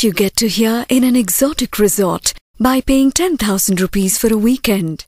You get to hear in an exotic resort by paying 10,000 rupees for a weekend.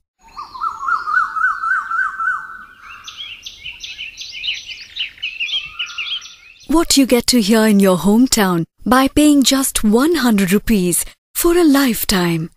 What you get to hear in your hometown by paying just 100 rupees for a lifetime.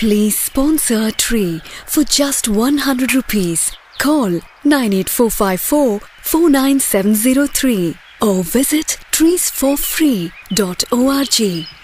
Please sponsor a tree for just 100 rupees. Call 98454 49703 or visit treesforfree.org.